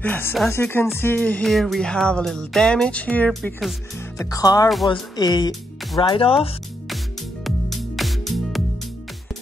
guys, as you can see here, we have a little damage here because the car was a write-off.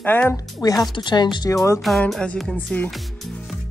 And we have to change the oil pan, as you can see.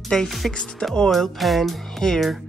They fixed the oil pan here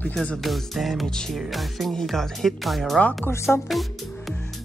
because of those damage here. I think he got hit by a rock or something.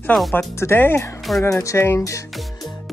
So, but today we're gonna change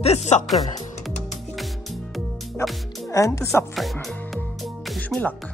this sucker. Yep, and the subframe. Wish me luck.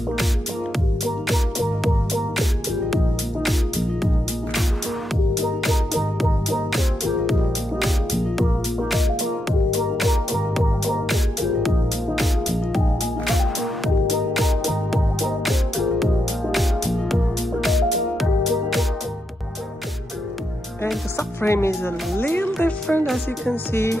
And the subframe is a little different as you can see.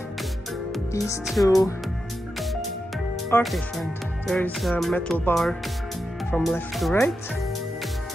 These two are different. There is a metal bar from left to right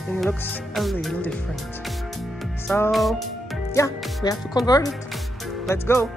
and it looks a little different. So yeah we have to convert it. Let's go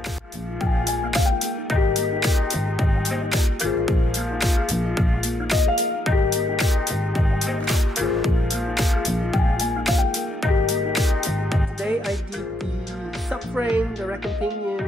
the rack and pinion,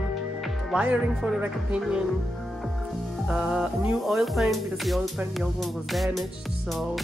the wiring for the rack and pinion, uh, a new oil pan because the oil pan, the old one was damaged. So,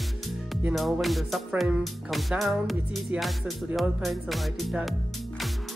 you know, when the subframe comes down, it's easy access to the oil pan. So I did that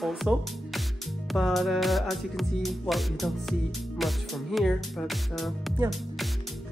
also. But uh, as you can see, well, you don't see much from here, but uh, yeah,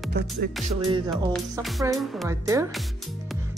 that's actually the old subframe right there.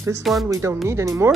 This one we don't need anymore.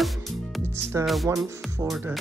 It's the one for the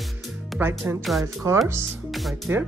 right-hand drive cars right there.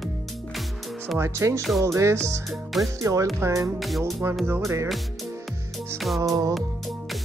So I changed all this with the oil pan. The old one is over there. So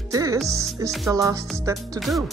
this is the last step to do.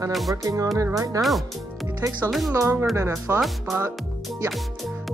And I'm working on it right now. It takes a little longer than I thought, but yeah,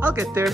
I'll get there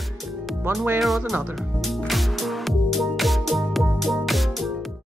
one way or another.